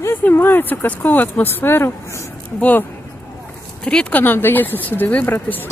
Я знімаю цю казкову атмосферу, бо рідко нам вдається сюди вибратися.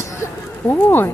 Ой,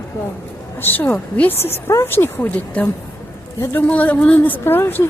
а що, вісті справжні ходять там? Я думала, вони не справжні.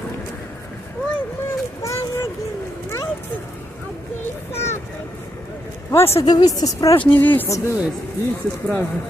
Вася, дивись, це справжні вівці. Подивись, вівці справжні.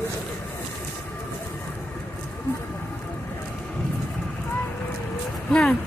Глянь.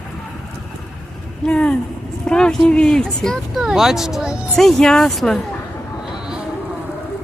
Глянь, справжні вівці. Бачите? Це ясла,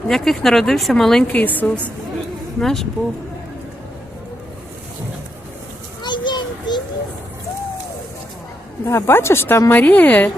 в яких народився маленький Ісус, наш Бог. Да, бачиш, там Марія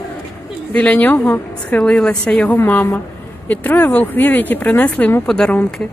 біля нього схилилася, його мама, і троє волхвів, які принесли йому подарунки.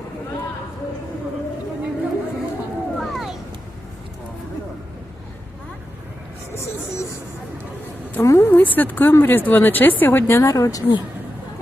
Тому ми святкуємо Різдво на честь його дня народження.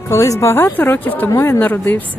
Колись багато років тому він народився.